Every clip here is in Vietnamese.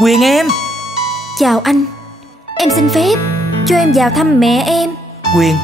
Quyền em. Chào anh. Em xin phép cho em vào thăm mẹ em. Quyền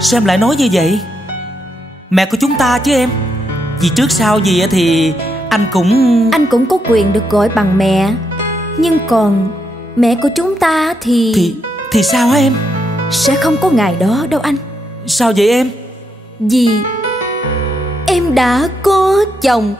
Sao em lại nói như vậy? Mẹ của chúng ta chứ em. Vì trước sau gì thì anh cũng Anh cũng có quyền được gọi bằng mẹ. Nhưng còn mẹ của chúng ta thì Thì thì sao hả em? Sẽ không có ngày đó đâu anh. Sao vậy em? Vì Em đã có chồng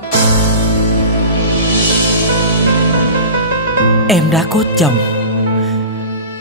Em đã có chồng.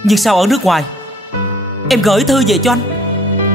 Nhưng sao ở nước ngoài? Em gửi thư về cho anh.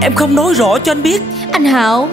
Em không nói rõ cho anh biết. Anh Hảo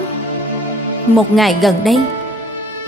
Một ngày gần đây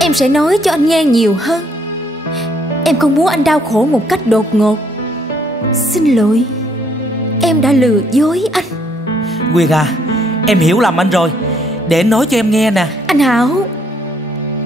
Em sẽ nói cho anh nghe nhiều hơn. Em không muốn anh đau khổ một cách đột ngột. Xin lỗi Em đã lừa dối anh. Quyền à Em hiểu lầm anh rồi. Để nói cho em nghe nè. Anh Hảo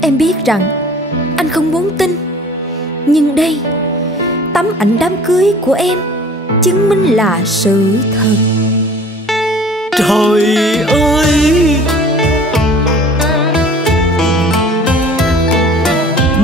Em biết rằng Anh không muốn tin. Nhưng đây Tấm ảnh đám cưới của em, Chứng minh là sự thật. Trời ơi!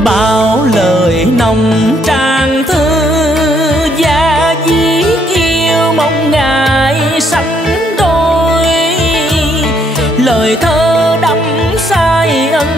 Bao lời nồng trang thư Gia diết yêu mong ngài sanh đôi. Lời thơ đắm sai ân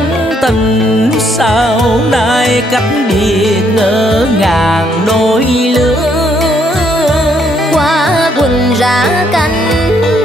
tình Sao nào? Cách biệt ngỡ ngàng đôi lứa. Qua quỳnh ra cánh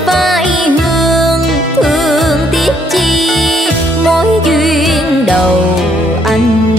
vai hương Thương tiếc chi mối duyên đầu anh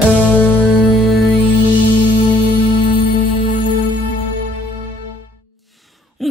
ơi.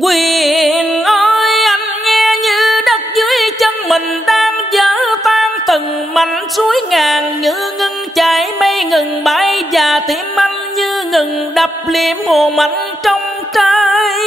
Quyền ơi anh nghe như đất dưới chân mình đang dở tan từng mảnh suối ngàn như ngừng liếm hồn mạnh trong trái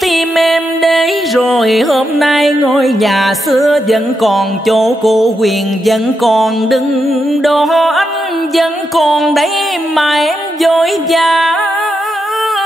tim em để rồi. Hôm nay ngôi nhà xưa vẫn còn, chỗ cũ quyền vẫn còn. Đứng đó anh vẫn còn đấy mà em dối vã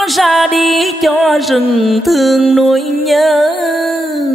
ra đi cho rừng thương nuôi nhớ.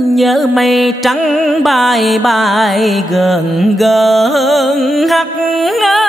Nhớ mây trắng bay bay gần gần hắt hiu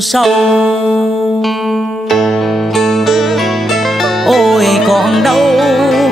sâu. Ôi, còn đâu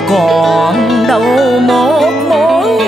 còn đâu một mối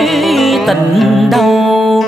tình đâu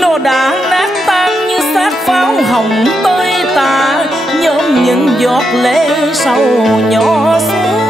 nó đã nát tan như xác pháo hồng tơi tả nhóm những giọt lệ sâu nhỏ xuống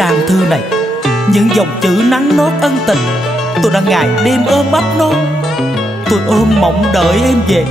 trang thư này. Những dòng chữ nắng nót ân tình tôi đã ngày đêm ôm ấp nó. Tôi ôm mộng đợi em về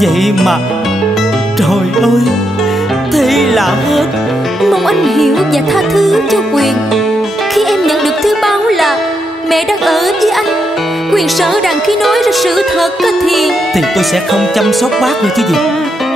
vậy mà. Trời ơi thế là hết. Mong anh hiểu và tha thứ cho Quyền. Khi em nhận được thư báo là Mẹ đang ở với anh Quyền sợ rằng khi nói ra sự thật thì thì tôi sẽ không chăm sóc bác nữa chứ gì.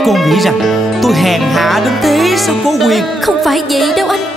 Cô nghĩ rằng tôi hèn hạ đến thế sao cô quyền? Không phải vậy đâu anh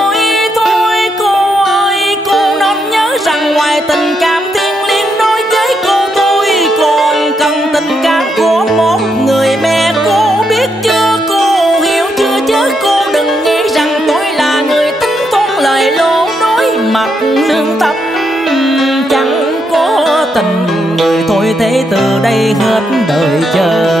từ đây hết đời chờ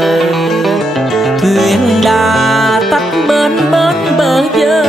thuyền đã tắt bến bến bờ giờ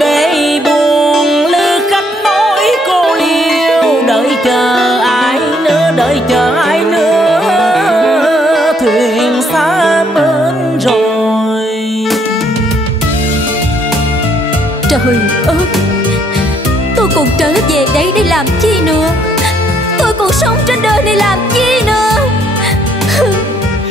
để buồn lư khách nói cô liêu, đợi chờ ai nữa, đợi chờ ai nữa. Thuyền xa bến rồi. Trời ơi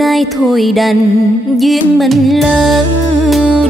nay thôi đành duyên mình lỡ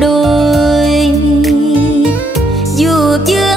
đôi Dù chưa.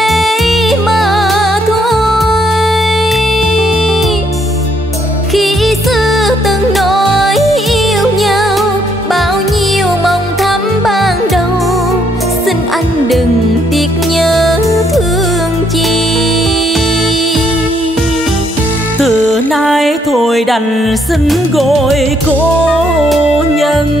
Tôi đành xin gọi cô nhân.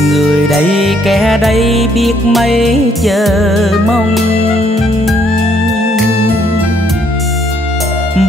Người đây, kẻ đây biết mấy chờ mong.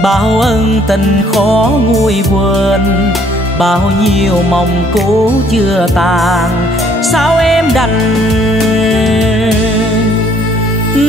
Bao ân tình khó nguôi quên, bao nhiêu mong cố chưa tàn. Sao em đành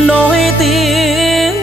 nói tiếng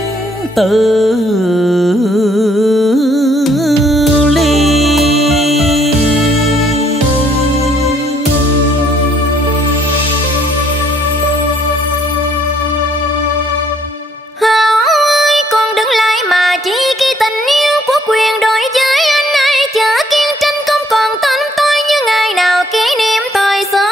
từ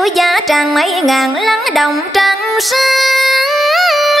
núi giá tràn mấy ngàn lắng đồng trăng sáng.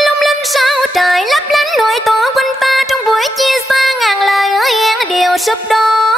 Lung linh sao trời lấp lánh nỗi tổ quanh ta. Trong buổi chia xa ngàn lời ơi đều sụp đổ.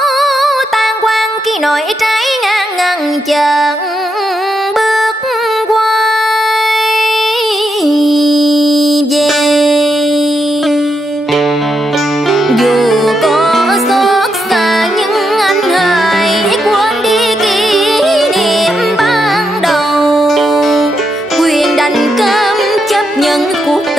Tan quang khi nỗi trái ngang ngăn chợt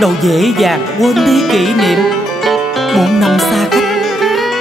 đâu dễ dàng, quên đi kỷ niệm. Bốn năm xa cách,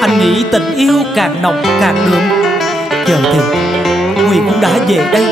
Anh nghĩ tình yêu càng nồng càng đượm. Giờ thì Quyền cũng đã về đây,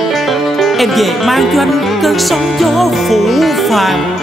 Em về mang cho anh cơn sóng gió phủ phàng.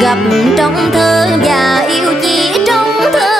Gặp trong thơ và yêu chỉ trong thơ.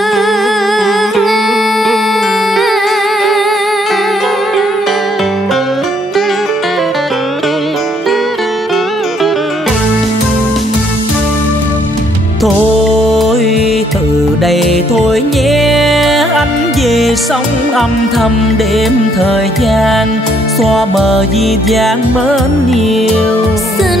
Âm thầm đêm thời gian xóa mờ di dáng mến yêu xin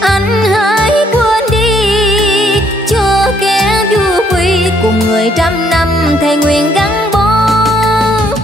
anh hãy quên đi cho kẻ vua quy cùng người trăm năm thề nguyện gắn bó.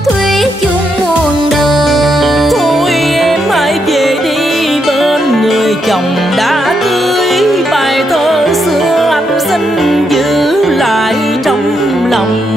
Thủy chung muôn đời. Thôi em hãy về đi bên người chồng đã tươi bài thơ xưa anh xin giữ lại trong lòng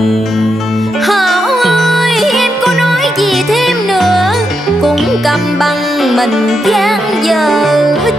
cầm bằng mình gian giờ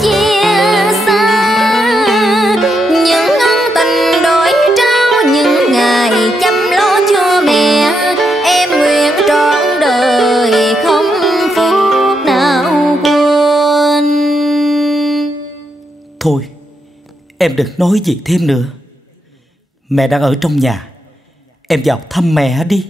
chia xa. Những ân tình đổi trao những ngày chăm lo cho mẹ em nguyện trọn đời không phút nào quên. Thôi em đừng nói gì thêm nữa. Mẹ đang ở trong nhà em vào thăm mẹ đi.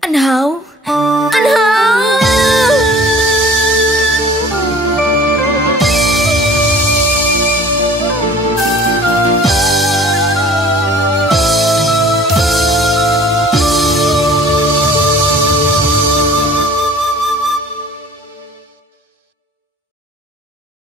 Anh hảo